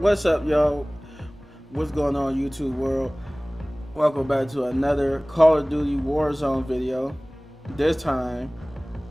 What's up, y'all? What's going on, YouTube world? Welcome back to another Call of Duty Warzone video. This time,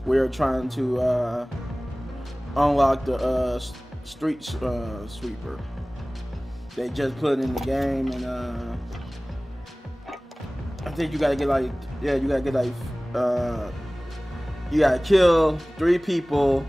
we are trying to uh, unlock the uh, street uh, sweeper. They just put in the game, and uh, I think you gotta get like, yeah, you gotta get like, uh, you gotta kill three people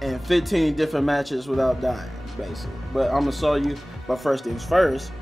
in 15 different matches without dying, basically. But I'm gonna show you. But first things first,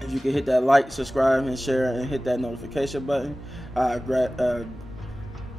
if you can hit that like, subscribe, and share, and hit that notification button, I uh,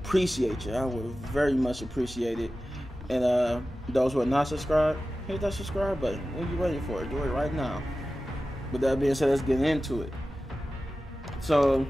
appreciate you. I would very much appreciate it. And uh, those who are not subscribed, hit that subscribe button. What are you waiting for? Do it right now. With that being said, let's get into it. So,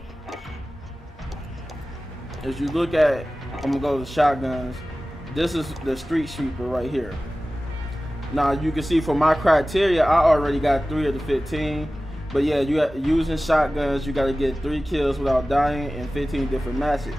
as you look at, I'm gonna go to shotguns. This is the street sweeper right here. Now you can see for my criteria, I already got three of the 15. But yeah, you using shotguns, you got to get three kills without dying in 15 different matches.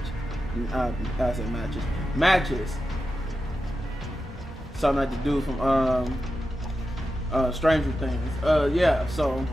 Uh, I said matches. Matches. Something like the dude from um, uh, Stranger Things. Uh, yeah. So,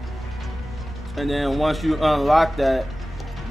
and then once you unlock that,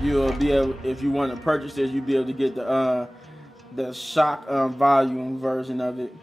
you'll be able. If you want to purchase this, you'll be able to get the uh, the shock um, volume version of it.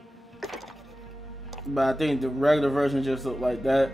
But I think the regular version just look like that.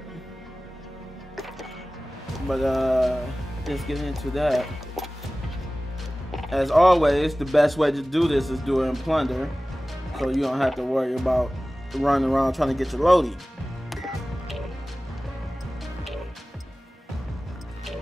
But uh, let's get into that. As always, the best way to do this is do it in plunder, so you don't have to worry about running around trying to get your loadie.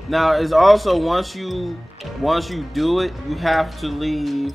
Now, it's also once you once you do it, you have to leave.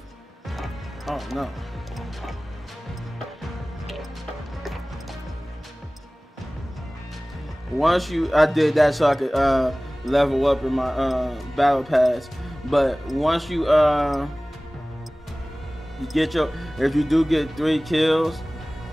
Oh no. Once you I did that so I could uh, level up in my uh, battle pass. But once you uh, you get your if you do get three kills,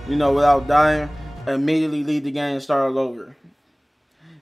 you know, without dying, immediately leave the game and start all over.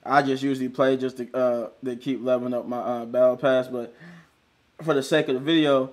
I just usually play just to uh, to keep leveling up my uh, battle pass, but for the sake of the video,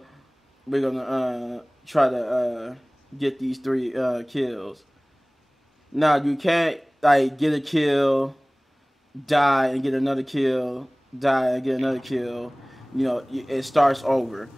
we're gonna uh, try to uh, get these three uh, kills. Now you can't like get a kill, die and get another kill, die and get another kill. You know, it starts over.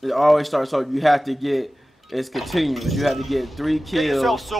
It always starts over. You have to get it's continuous. You have to get three kills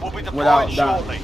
we'll be without dying.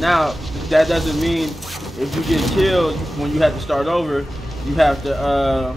Now, that doesn't mean if you get killed when you have to start over, you have to uh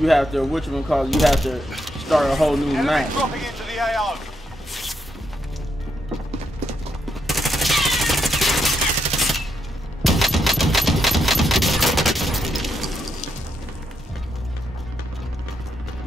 you have to which one call you have to start a whole new match.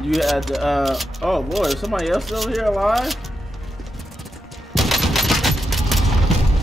You had the, uh, oh boy, is somebody else still here alive?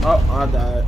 Oh, I died.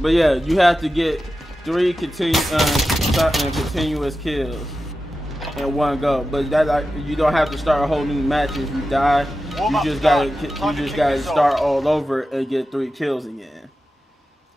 But yeah, you have to get three continu uh, continuous kills in one go. But that like, you don't have to start a whole new match if you die. You just gotta you just gotta start all over and get three kills again,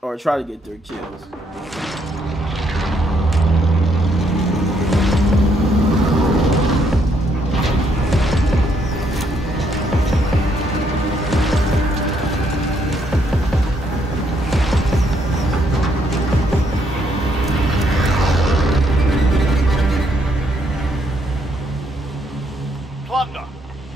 or try to get three kills.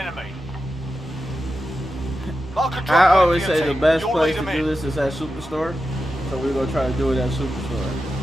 Enemy. I always say the best place to do this is at Superstore, so we're gonna try to do it at Superstore.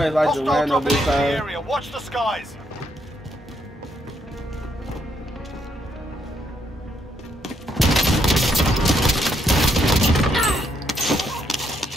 Always like to land on this side. Area. Watch the skies.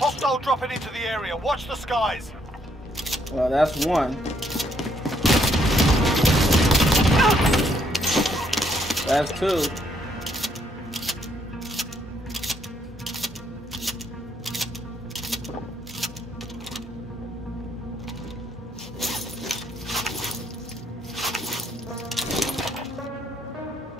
Hostile dropping into the area. Watch the skies. Well, that's one. That's two.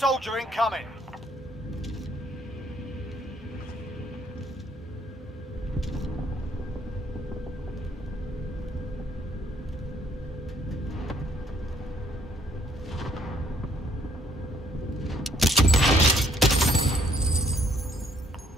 Soldier incoming.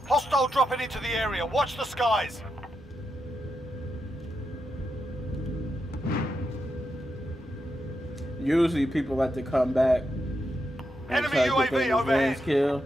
Hostile dropping into the area. Watch the skies. Usually people like to come back Enemy try to get UAV overhead. kill.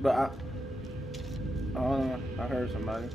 But I, I don't know. I heard somebody.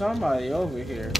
Somebody over here.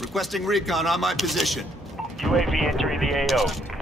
Requesting recon on my position. UAV entering the AO.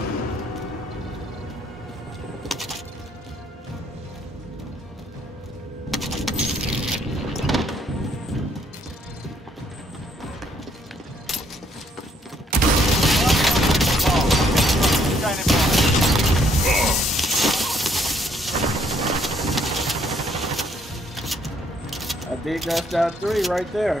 That's that three right there.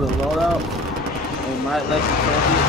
Think if you go to loadout, it might let you check it.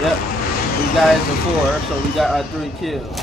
Yep. We got it before, so we got our three kills.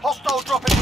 Hostile dropping.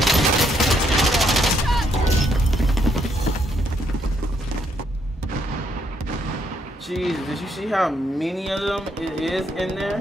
Jesus, did you see how many of them it is in there?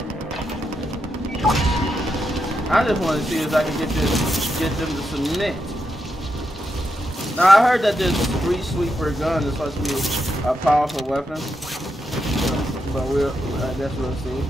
I just want to see if I can get this, get them to submit. Now I heard that this street sweeper gun is supposed to be a powerful weapon, but we'll, I guess we'll see.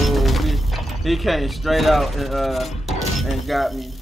Ooh, he, He came straight out and, uh, and got me.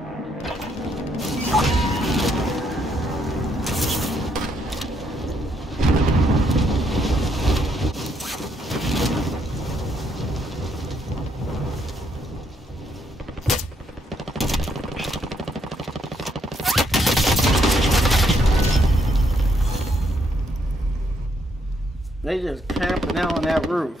That roof.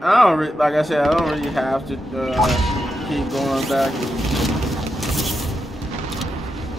I don't re- like I said, I don't really have to uh, keep going back and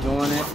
doing it.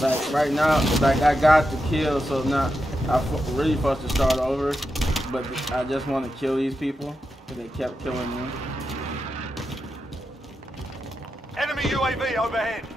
Like right now, like I got the kill, so now I really supposed to start over. But I just want to kill these people because they kept killing me. Enemy UAV overhead.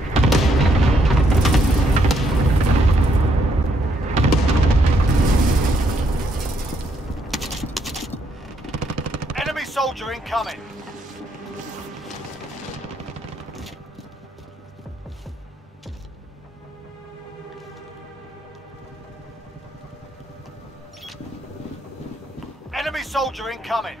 Incoming.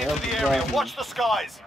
Hostile Yep, dropping they're into the area. Watch the skies.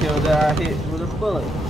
Killed that I hit with a bullet.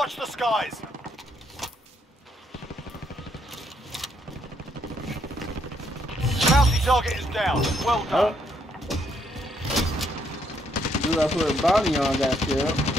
Watch the skies! Bounty target is down. Well done. Do I put a body on that ship.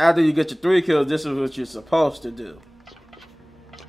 After you get your three kills, this is what you're supposed to do.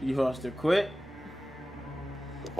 You supposed to quit.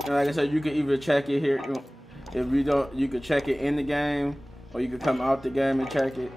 And like I said, you can either check it here. If you don't, you could check it in the game, or you could come out the game and check it.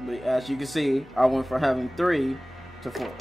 But as you can see, I went from having three to four.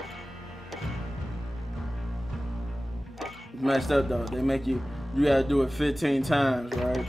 Messed up though. They make you you gotta do it 15 times, right?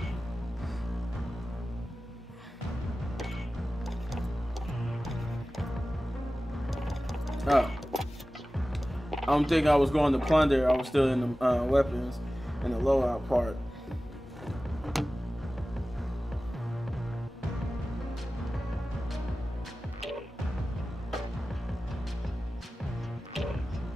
I don't think I was going to plunder. I was still in the uh, weapons in the loadout part.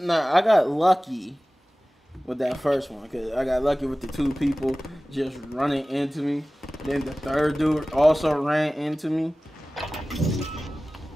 Nah, I got lucky with that first one because I got lucky with the two people just running into me. Then the third dude also ran into me.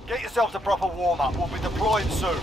Get yourselves a proper warm-up. We'll be deploying soon.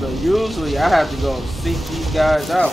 But usually I have to go seek these guys out.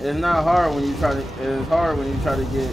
It's not hard when you try to. It's hard when you try to get.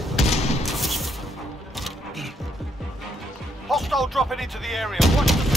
Hostile dropping into the area. Watch the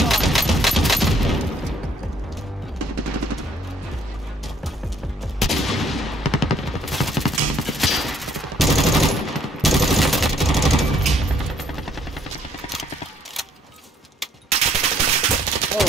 Oh,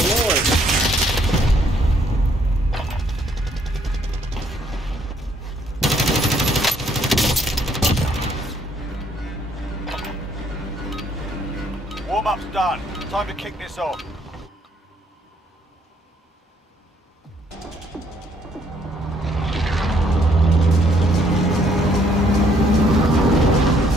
Warm-up's done. Time to kick this off.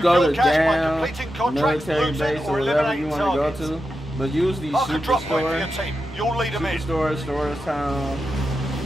Can, go to down military base or whatever you want to go to, but use the Mark a drop point for your superstore. You'll lead them in. superstore, storage town,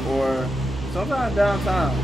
or sometimes downtown.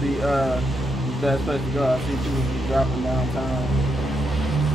The uh, best place to go. I see people be dropping downtown.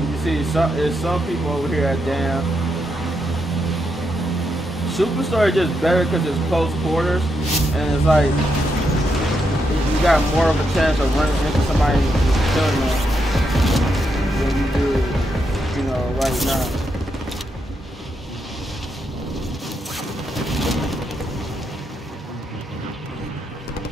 You can see some, there's some people over here at damn. Superstore is just better because it's close quarters, and it's like you got more of a chance of running into somebody and killing them right now.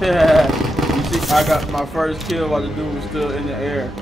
you see, I got my first kill while the dude was still in the air.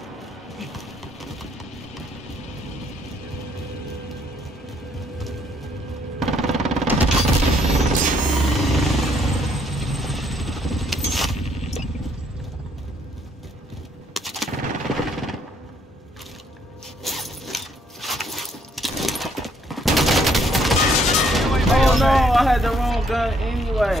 I had the wrong gun anyway.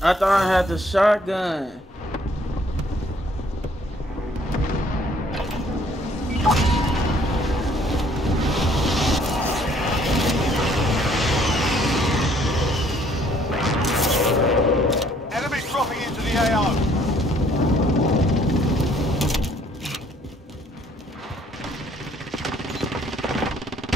I thought I had the shotgun.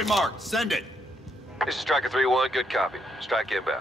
Target marked. Send it. This is Striker 3-1, good copy. Strike inbound.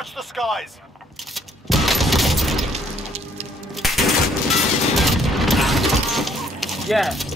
Watch the skies. Yes.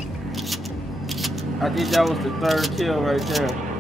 I think that was the third kill right there.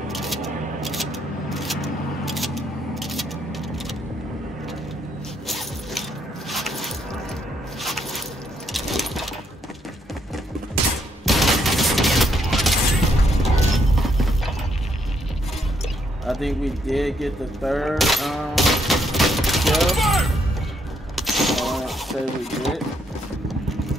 I think we did get the third um,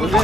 was it.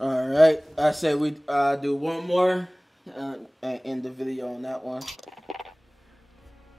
All right, I say we uh, do one more uh, and end the video on that one.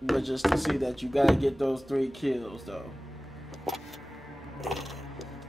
But just to see that you gotta get those three kills though.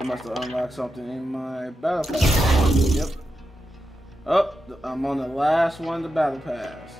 I must have unlocked something in my battle pass. Yep. Oh, I'm on the last one, the battle pass.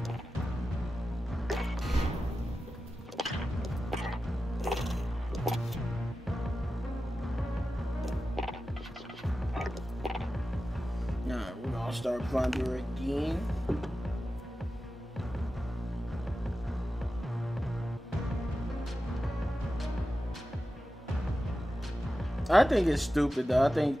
Think it's stupid though. I think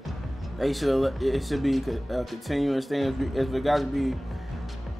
they should it should be a continuous thing. If it got to be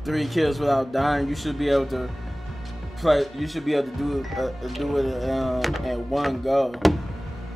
three kills without dying, you should be able to play. You should be able to do it uh, do it um, at one go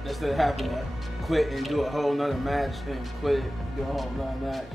instead of having to quit and do a whole nother match and quit do a whole nother match.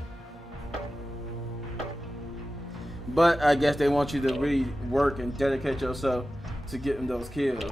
But I guess they want you to really work and dedicate yourself to getting those kills.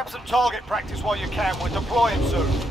Grab some target practice while you can. We're deploying soon.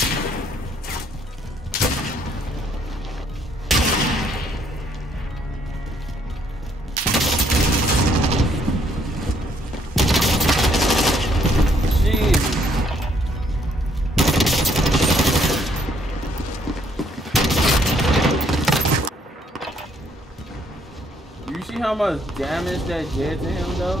How much damage that did to him though?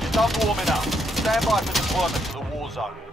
You're warming up. Stand by for deployment to the war zone.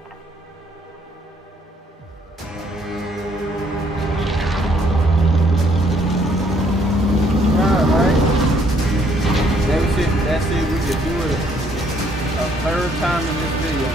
Time in this video.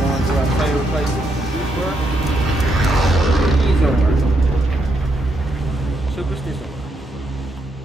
Going to our favorite places. Super. He's over. Superstition.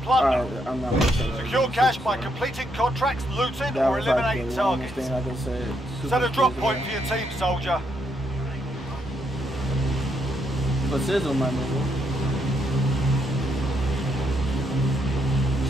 Plunder. Alright, I'm not gonna say that. Secure cash by completing contracts, looting, or was like eliminating targets. thing I could say. Set a drop point for your team, soldier. For sizzle, my nigga.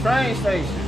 Train station.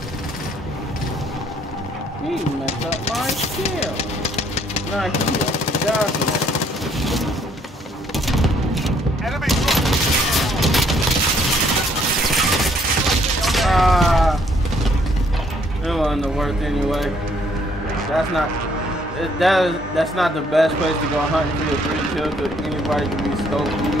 That's not the best place to go hunting for your three kills. Cause anybody can be you.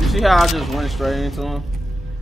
You see how I just went straight into him?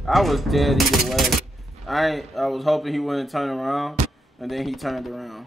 I was dead either way. I I was hoping he wouldn't turn around, and then he turned around.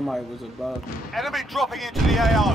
somebody was above. Enemy dropping into the AO.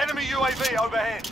Enemy UAV overhead.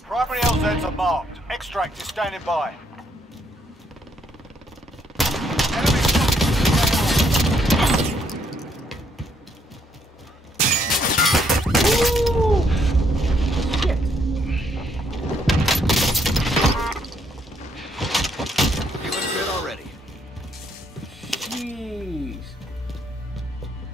Primary LZs are marked. Extract is standing by.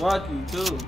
Lucky too.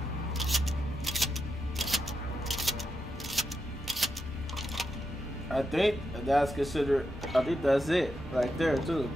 I think that's considered. I think that's it right there too.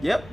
Yep.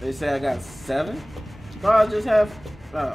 They say I got seven. No, I just have. Oh.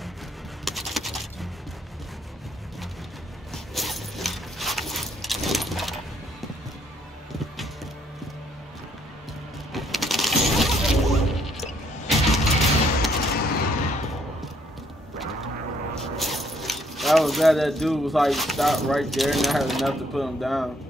Glad that dude was like stopped right there and I had enough to put him down.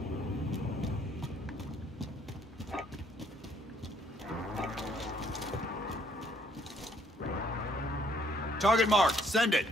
Target marked. Send it.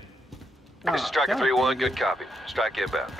This is Ah, Striker 3-1, good copy. Strike inbound.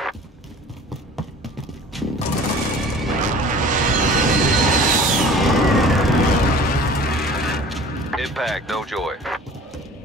Impact, no joy.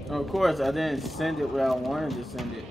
Of course, I didn't send it where I wanted to send it.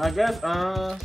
I guess, uh,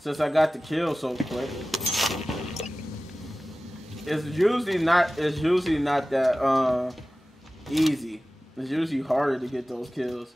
since I got the kill so quick, it's usually not. It's usually not that uh easy. It's usually harder to get those kills.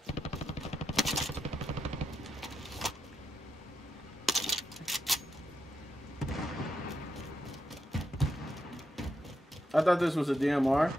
I thought this was a DMR,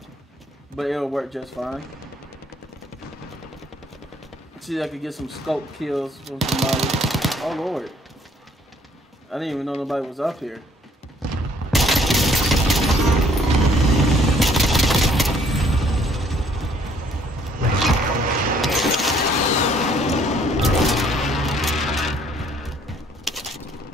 but it'll work just fine. See I could get some scope kills from somebody. Oh lord. I didn't even know nobody was up here.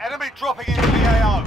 Enemy dropping into the AO.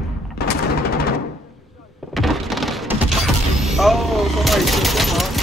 Oh, somebody took them off.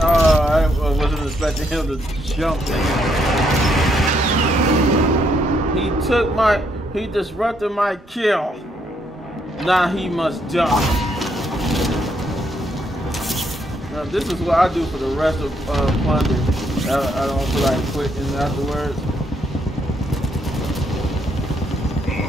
Oh, I wasn't expecting him to jump in. He took my, he disrupted my kill. Now he must die. Now, this is what I do for the rest of uh, Plunder. I, I don't feel like quitting afterwards.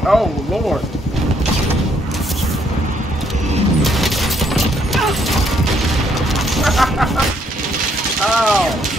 Oh, Lord. Ow.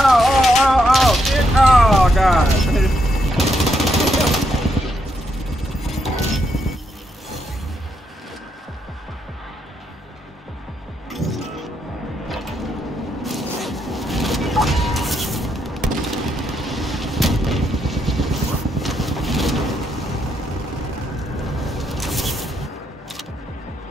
Ow, ow, ow, ow. Get, oh, God.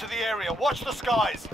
Into the area. Watch the skies.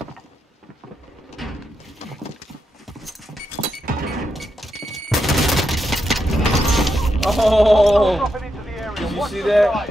Oh, Dropping into the area. Did you Watch see that? skies.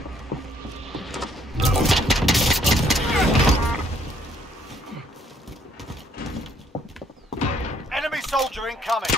Enemy soldier incoming.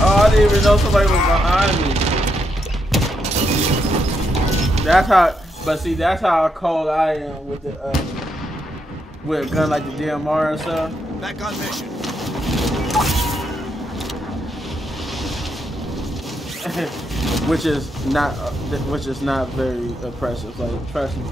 oh, I didn't know somebody was behind me. That's how, but see, that's how cold I am with the, uh, with a gun like the DMR and stuff. Back on mission. which is not uh, which is not very impressive. Like trust me,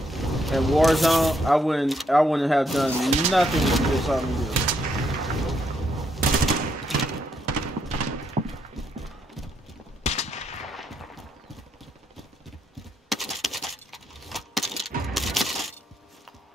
in Warzone, I wouldn't I wouldn't have done nothing with this something to do.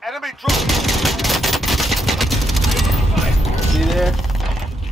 Enemy dropping. See there?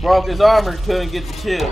Broke his armor, couldn't get the kill.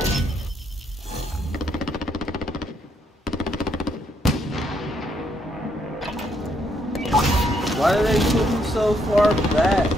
Why did they put him so far back?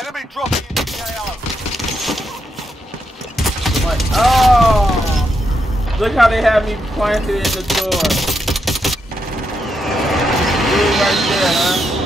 Enemy dropping into the AO. Like, oh! Look how they have me planted in the door. Dude, right there, huh?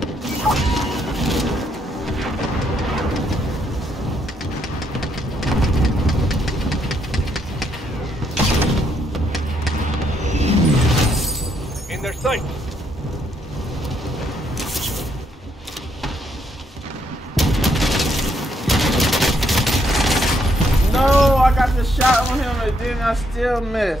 I still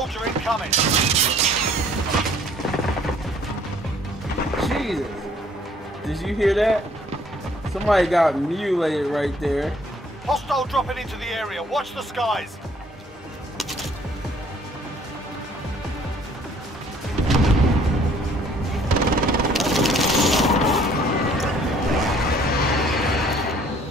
soldier incoming. Jesus. Did you hear that? Somebody got mutilated right there. Hostile dropping into the area. Watch the skies.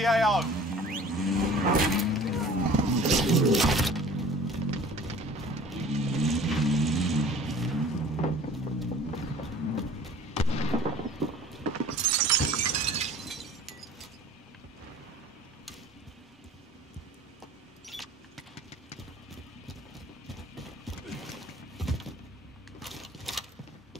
dropping into the AO.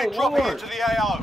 Enemy dropping Lord. into the AO.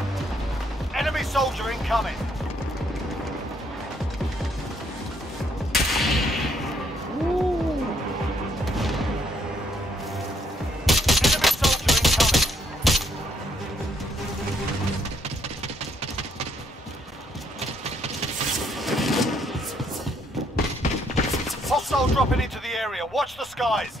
Skies.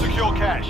Secure cash.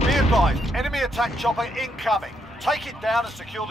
Be advised, enemy attack chopper incoming. Take it down and secure the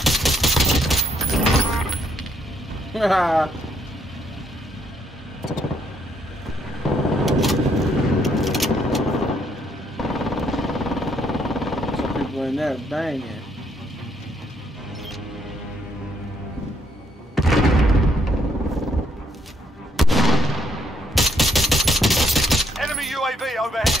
Enemy UAV overhead.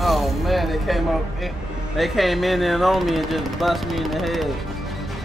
Oh man, they came up. In, they came in and on me and just bust me in the head.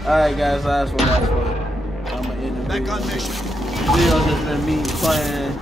All right, guys, that's what that's for. I'm gonna end the Back video. on mission. Video just been me playing.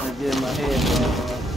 and getting my head blown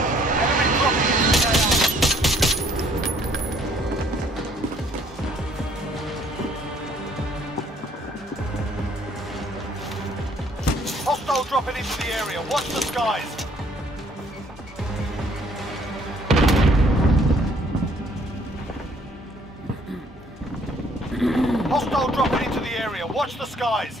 area. Watch the skies.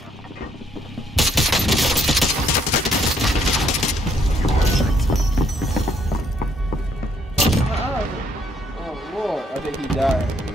Oh lord, I think he died.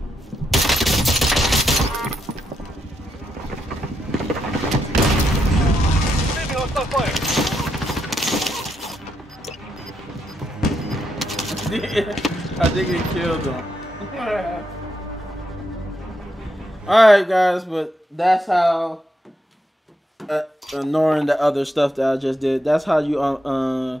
Other stuff that I just did. That's how you uh,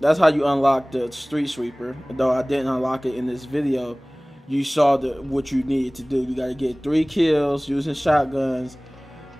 that's how you unlock the street sweeper. Though I didn't unlock it in this video, you saw the what you needed to do. You got to get three kills using shotguns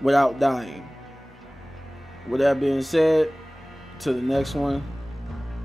without dying. With that being said, to the next one,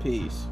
peace.